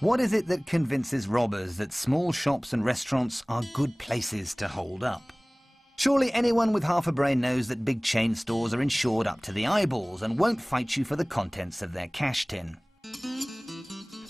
What is it that convinces robbers that small shops and restaurants are good places to hold up? Surely anyone with half a brain knows that big chain stores are insured up to the eyeballs and won't fight you for the contents of their cash tin.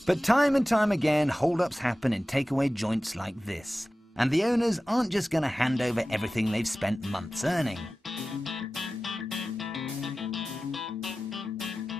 But time and time again, holdups happen in takeaway joints like this, and the owners aren't just going to hand over everything they've spent months earning.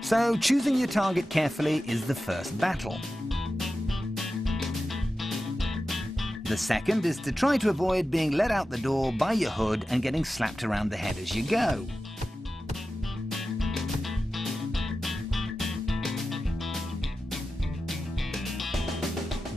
So, choosing your target carefully is the first battle. The second is to try to avoid being let out the door by your hood and getting slapped around the head as you go.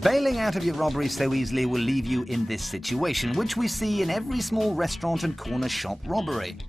Bailing out of your robbery so easily will leave you in this situation, which we see in every small restaurant and corner shop robbery.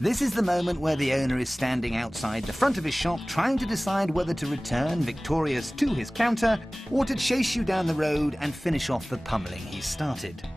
This is the moment where the owner is standing outside the front of his shop trying to decide whether to return victorious to his counter or to chase you down the road and finish off the pummeling he started.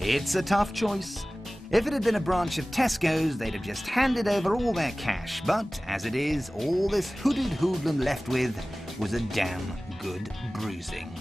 It's a tough choice. If it had been a branch of Tesco's, they'd have just handed over all their cash, but as it is, all this hooded hoodlum left with was a damn good bruising.